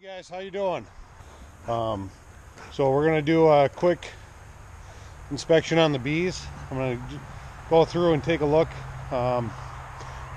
Hey guys, how you doing? Um, so we're gonna do a quick inspection on the bees. I'm gonna go through and take a look. Um,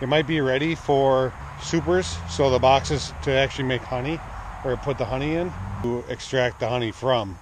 it might be ready for supers, so the boxes to actually make honey or put the honey in to extract the honey from.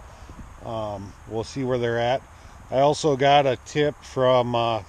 Um, we'll see where they're at. I also got a tip from uh,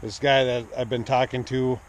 this guy that I've been talking to,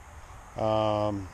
um,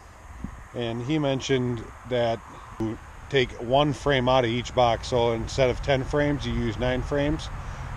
and he mentioned that you take one frame out of each box. So instead of 10 frames, you use nine frames,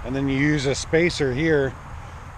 and then you use a spacer here.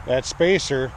That spacer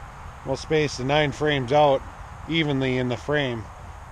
will space the nine frames out evenly in the frame,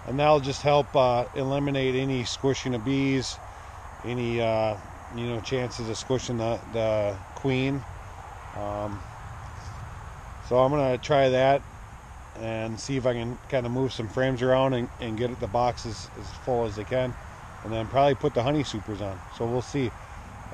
and that'll just help uh, eliminate any squishing of bees, any uh, you know chances of squishing the, the queen. Um, so I'm gonna try that and see if I can kind of move some frames around and, and get the boxes as full as they can, and then probably put the honey supers on. So we'll see.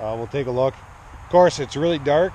Uh, we'll take a look. Of course, it's really dark.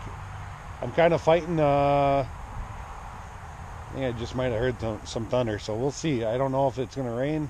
I'm kind of fighting. Uh, I think I just might have heard th- some thunder, so we'll see. I don't know if it's gonna rain.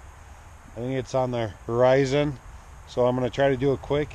I think it's on the horizon, so I'm gonna try to do it quick.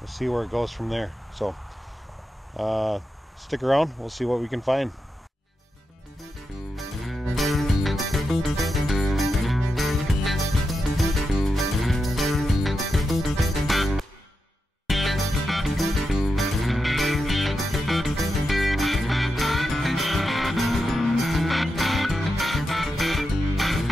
We'll see where it goes from there. So uh, stick around. We'll see what we can find.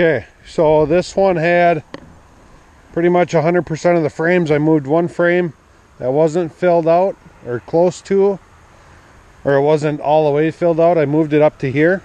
Okay, so this one had pretty much 100% of the frames. I moved one frame that wasn't filled out or close to, or it wasn't all the way filled out. I moved it up to here.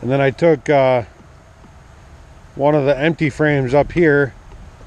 And then I took uh, one of the empty frames up here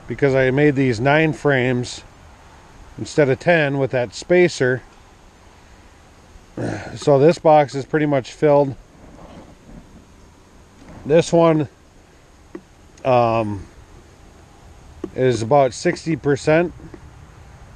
because I made these nine frames instead of 10 with that spacer. So this box is pretty much filled. This one um, is about 60%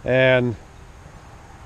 and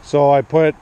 so I put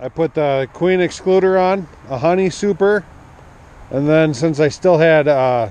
I put the queen excluder on a honey super. And then since I still had uh,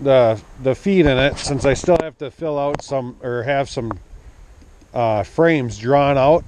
the the feed in it since I still have to fill out some or have some uh, frames drawn out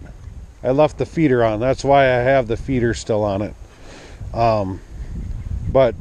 I left the feeder on. That's why I have the feeder still on it. Um, but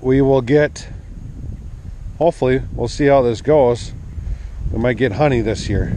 we will get hopefully we'll see how this goes. We might get honey this year.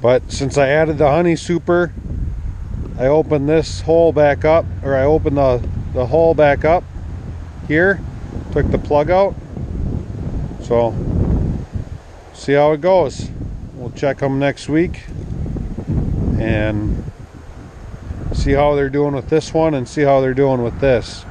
But since I added the honey super I opened this hole back up or I opened the the hole back up here took the plug out. So see how it goes. We'll check them next week and see how they're doing with this one and see how they're doing with this.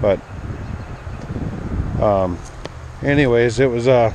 But um, anyways it was a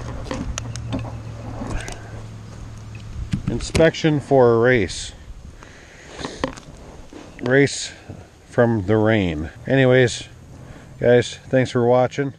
inspection for a race. Race from the rain. Anyways guys thanks for watching